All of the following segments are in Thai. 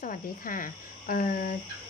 สวัสดีค่ะ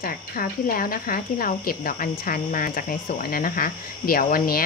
จากคราวที่แล้วนะคะที่เราเก็บดอกอัญชันมาจากในสวนนะนะคะ เดี๋ยววันนี้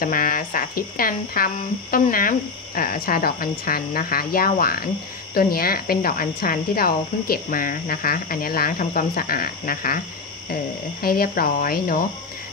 จะมาสาธิตการทำต้มน้ำชาดอกอัญชันนะคะย่าหวาน ตัวนี้เป็นดอกอัญชันที่เราเพิ่งเก็บมานะคะ อันนี้ล้างทำความสะอาดนะคะให้เรียบร้อยเนาะ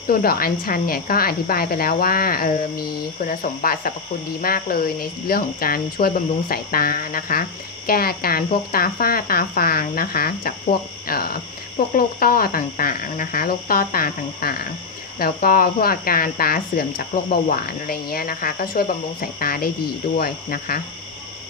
ตัวดอกอัญชันเนี่ยก็อธิบายไปแล้วว่าเออมีคุณสมบัติสรรพคุณดีมากเลย ในเรื่องของการช่วยบำรุงสายตานะคะ แก้อาการพวกตาฝ้าตาฟางนะคะ จากพวกเอ่อพวกโรคต้อต่างๆนะคะโรคต้อตาต่างๆ แล้วก็พวกอาการตาเสื่อมจากโรคเบาหวานอะไรเงี้ยนะคะ ก็ช่วยบำรุงสายตาได้ดีด้วยนะคะ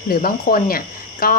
หรือบางคนเนี่ยก็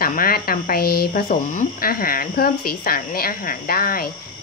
สามารถนำไปผสมอาหารเพิ่มสีสันในอาหารได้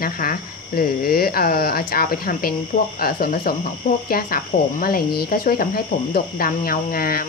นะคะ หรือเออจะเอาไปทำเป็นพวกส่วนผสมของพวกยาสระผมอะไรอย่างนี้ก็ช่วยทำให้ผมดกดำเงางาม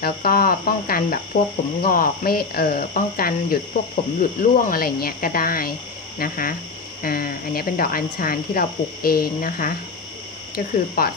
แล้วก็ป้องกันแบบพวกผมงอกไม่เออป้องกันหยุดพวกผมหลุดร่วงอะไรเงี้ยก็ได้นะคะอ่าอันนี้เป็นดอกอัญชันที่เราปลูกเองนะคะ ก็คือปลอด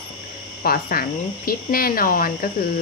ปลอดสารพิษแน่นอนก็คือ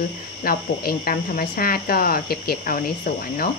เราปลูกเองตามธรรมชาติก็เก็บเก็บเอาในสวนเนาะ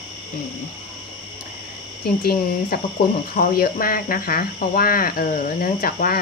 จริงๆสรรพคุณของเขาเยอะมากนะคะ เพราะว่าเออเนื่องจากว่า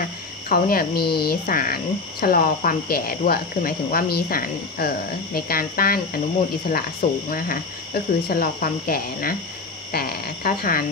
เขาเนี่ยมีสารชะลอความแก่ด้วย คือหมายถึงว่ามีสารเอ่อในการต้านอนุมูลอิสระสูงนะคะ ก็คือชะลอความแก่นะ แต่ถ้าทาน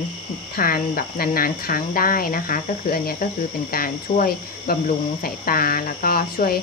ทานแบบนานๆ ครั้งได้นะคะ ก็คืออันนี้ก็คือเป็นการช่วยบำรุงสายตาแล้วก็ช่วย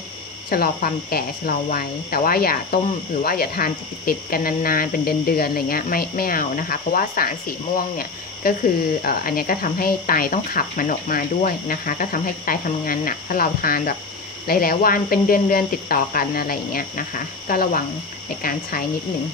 ะลอความแก่ชะลอวัยแต่ว่าอย่าต้มหรือว่าอย่าทานติดๆกันนานๆเป็นเดือนๆอะไรเงี้ยไม่ไม่เอานะคะ เพราะว่าสารสีม่วงเนี่ยก็คืออันนี้ก็ทำให้ไตต้องขับมันออกมาด้วยนะคะ ก็ทำให้ไตทำงานหนักถ้าเราทานแบบหลายๆวันเป็นเดือนๆติดต่อกันอะไรเงี้ยนะคะ ก็ระวังในการใช้นิดหนึ่ง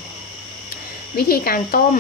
วิธีการต้ม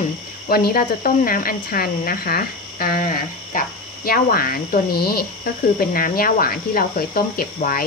วันนี้เราจะต้มน้ำอัญชันนะคะอ่ากับย่าหวานตัวนี้ก็คือเป็นน้ำย่าหวานที่เราเคยต้มเก็บไว้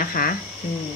นะคะอืม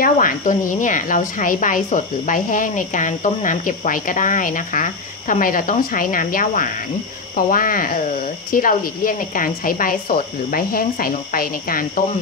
ย่าหวานตัวนี้เนี่ยเราใช้ใบสดหรือใบแห้งในการต้มน้ำเก็บไว้ก็ได้นะคะทำไมเราต้องใช้น้ำย่าหวาน เพราะว่าเอ่อที่เราหลีกเลี่ยงในการใช้ใบสดหรือใบแห้งใส่ลงไปในการต้ม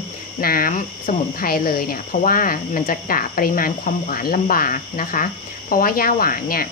น้ำสมุนไพรเลยเนี่ย เพราะว่ามันจะกะปริมาณความหวานลำบากนะคะ เพราะว่าย่าหวานเนี่ย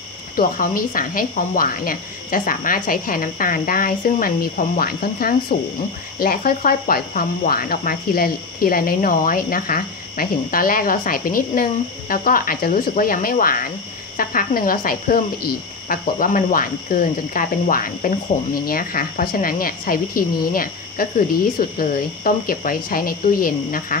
ตัวเขามีสารให้ความหวานเนี่ยจะสามารถใช้แทนน้ำตาลได้ ซึ่งมันมีความหวานค่อนข้างสูง และค่อยๆ ปล่อยความหวานออกมาทีละทีละน้อยๆนะคะ หมายถึงตอนแรกเราใส่ไปนิดนึง แล้วก็อาจจะรู้สึกว่ายังไม่หวาน สักพักหนึ่งเราใส่เพิ่มไปอีก ปรากฏว่ามันหวานเกินจนกลายเป็นหวานเป็นขมอย่างเงี้ยค่ะ เพราะฉะนั้นเนี่ยใช้วิธีนี้เนี่ยก็คือดีที่สุดเลย ต้มเก็บไว้ใช้ในตู้เย็นนะคะ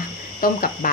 ต้มกับใบ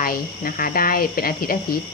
นะคะ ได้เป็นอาทิตย์อาทิตย์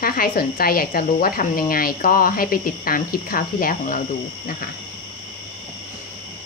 ถ้าใครสนใจอยากจะรู้ว่าทำยังไง ก็ให้ไปติดตามคลิปคราวที่แล้วของเราดูนะคะ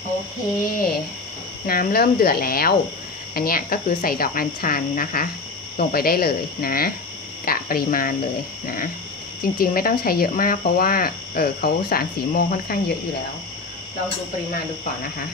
โอเค น้ำเริ่มเดือดแล้ว อันนี้ก็คือใส่ดอกอัญชันนะคะ ลงไปได้เลยนะ กะปริมาณเลยนะ จริงๆไม่ต้องใช้เยอะมาก เพราะว่าเออเขาสารสีม่วงค่อนข้างเยอะอยู่แล้วลองดูปริมาณดูก่อนนะคะ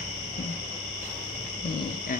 นี่อะ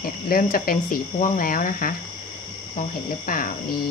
เนี่ยเริ่มจะเป็นสีม่วงแล้วนะคะ มองเห็นหรือเปล่านี่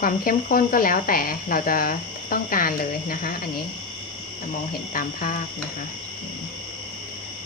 ความเข้มข้นก็แล้วแต่เราจะต้องการเลยนะคะ อันนี้มองเห็นตามภาพนะคะ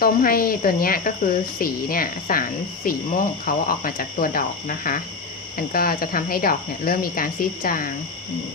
ต้มให้ตัวนี้ก็คือสีเนี่ยสารสีม่วงของเขาออกมาจากตัวดอกนะคะ มันก็จะทำให้ดอกเนี่ยเริ่มมีการซีดจางอืม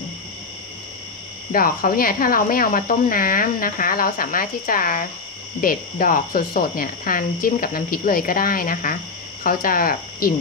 ดอกเขาเนี่ยถ้าเราไม่เอามาต้มน้ำนะคะ เราสามารถที่จะเด็ดดอกสดๆเนี่ยทานจิ้มกับน้ำพริกเลยก็ได้นะคะเขาจะกลิ่น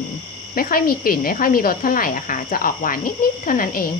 ไม่ค่อยมีกลิ่น ไม่ค่อยมีรสเท่าไหร่อะค่ะ จะออกหวานนิดๆเท่านั้นเอง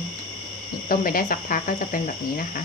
ต้มไปได้สักพักก็จะเป็นแบบนี้นะคะ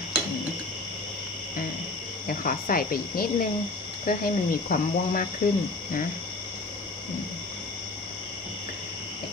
เดี๋ยวขอใส่ไปอีกนิดนึง เพื่อให้มันมีความม่วงมากขึ้นนะ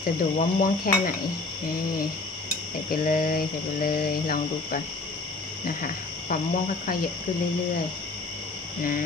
จะดูว่าม่วงแค่ไหนนี่ ส่ไปเลยใส่ไปเลยลองดูก่อนนะคะ ความม่วงค่อยๆเยอะขึ้นเรื่อยๆนะ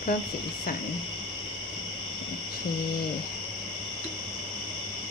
เพิ่มสีสันโอเค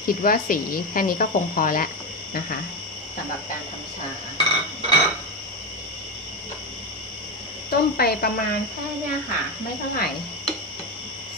คิดว่าสีแค่นี้ก็คงพอแล้วนะคะสำหรับการทำชา ต้มไปประมาณแค่เนี้ยค่ะ ไม่เท่าไหร่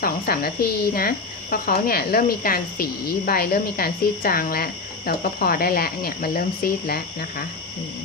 สองสามนาทีนะเพราะเขาเนี่ยเริ่มมีการสีใบเริ่มมีการซีดจางแล้ว เราก็พอได้แล้วเนี่ยมันเริ่มซีดแล้วนะคะอืม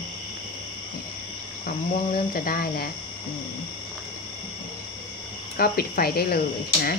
เนี่ยความม่วงเริ่มจะได้แล้วก็ปิดไฟได้เลยนะ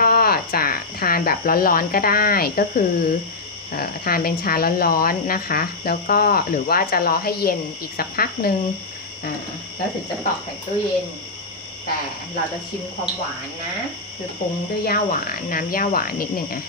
ก็จะทานแบบร้อนๆก็ได้ก็คือออทานเป็นชาร้อนๆนะคะ แล้วก็หรือว่าจะรอให้เย็นอีกสักพักหนึ่งแล้วถึงจะตอกใส่ตู้เย็น แต่เราจะชิมความหวานนะ คือปรุงด้วยย่าหวานน้ำย่าหวานนิดหนึ่งอะ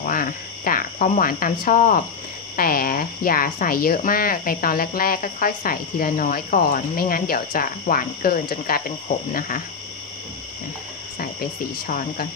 อ่าว่ากะความหวานตามชอบ แต่อย่าใส่เยอะมากในตอนแรกๆค่อยใส่ทีละน้อยก่อน ไม่งั้นเดี๋ยวจะหวานเกินจนกลายเป็นขมนะคะ ใส่ไปสี่ช้อนก่อน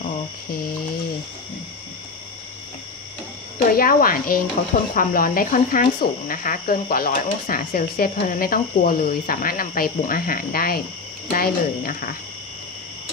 โอเค ตัวย่าหวานเองเขาทนความร้อนได้ค่อนข้างสูงนะคะ เกินกว่าร้อยองศาเซลเซียสเพราะฉะนั้นไม่ต้องกลัวเลย สามารถนำไปปรุงอาหารได้ได้เลยนะคะ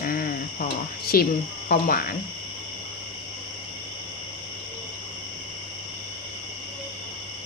อ่า พอชิมความหวาน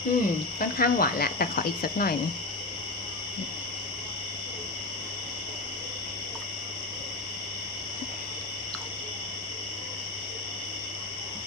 อืม ค่อนข้างหวานแหละ แต่ขออีกสักหน่อยนึง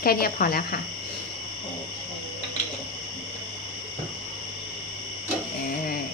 แค่นี้พอแล้วค่ะเอ้ย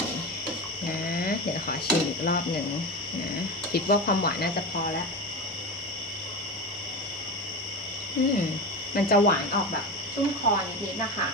นะ เดี๋ยวขอชิมอีกรอบหนึ่งนะ คิดว่าความหวานน่าจะพอแล้ว อืม มันจะหวานออกแบบชุ่มคอนิดๆนะคะ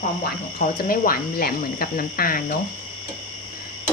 ความหวานของเขาจะไม่หวานแหลมเหมือนกับน้ำตาลเนาะ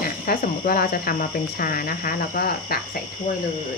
ะถ้าสมมุติว่าเราจะทำมาเป็นชานะคะ เราก็ตักใส่ถ้วยเลย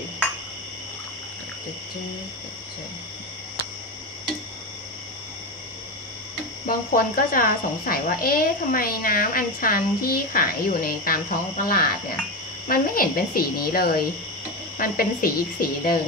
บางคนก็จะสงสัยว่า เอ๊ะทำไมน้ำอัญชันที่ขายอยู่ในตามท้องตลาดเนี่ย มันไม่เห็นเป็นสีนี้เลย มันเป็นสีอีกสีหนึ่ง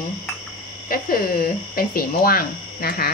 ก็คือเป็นสีม่วงนะคะ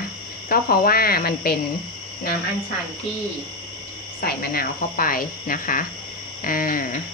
ก็เพราะว่ามันเป็น น้ำอัญชันที่ใส่มะนาวเข้าไปนะคะ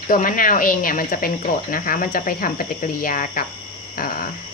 ตัวมะนาวเองเนี่ยมันจะเป็นกรดนะคะ มันจะไปทำปฏิกิริยากับ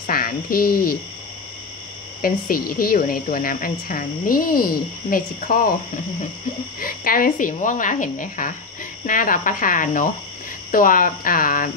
สารที่เป็นสีที่อยู่ในตัวน้ำอัญชันนี่เมจิคอลกลายเป็นสีม่วงแล้วเห็นไหมคะ น่ารับประทานเนาะตัว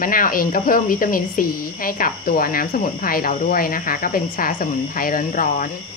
มะนาวเองก็เพิ่มวิตามินซีให้กับตัวน้ำสมุนไพรเราด้วยนะคะ ก็เป็นชาสมุนไพรร้อนๆ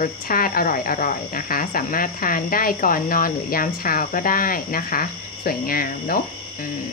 รสชาติอร่อยๆนะคะ สามารถทานได้ก่อนนอนหรือยามเช้าก็ได้นะคะ สวยงามเนาะอืม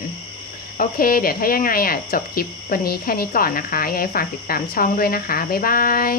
โอเค เดี๋ยวถ้ายังไงอะจบคลิปวันนี้แค่นี้ก่อนนะคะ ยังไงฝากติดตามช่องด้วยนะคะ บ๊ายบาย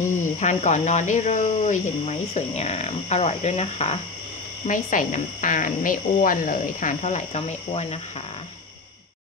นี่ทานก่อนนอนได้เลย เห็นไหมสวยงาม อร่อยด้วยนะคะ ไม่ใส่น้ำตาลไม่อ้วนเลย ทานเท่าไหร่ก็ไม่อ้วนนะคะ